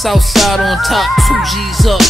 Southside on top, two G's up.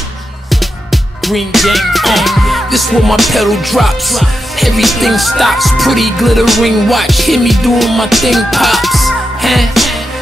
Green gang thing. This where my pedal drops. Everything stops. Pretty glittering watch. Hear me doing my thing pops. Huh?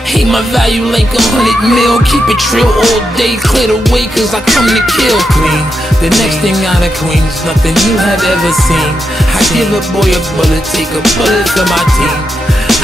Hey, my value like a hundred mil. Keep it trill all day. Clear the way, cause I come to kill. Clean. The next thing out of Queens, nothing you have ever seen. I give a boy a bullet, take a bullet for my team.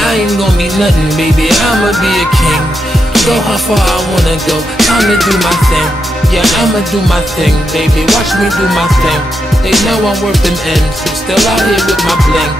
I ain't gonna be nothing, baby. I'ma be a king. Go how far I wanna go. Time to do my thing. Yeah, I'ma do my thing, baby. Watch me do my thing. They know I'm worth them ends. Still out here with my bling.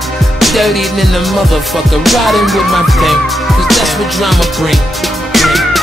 Dirty than the motherfucker, riding with my thing. Cause that's what drama bring.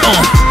Uh, gloomy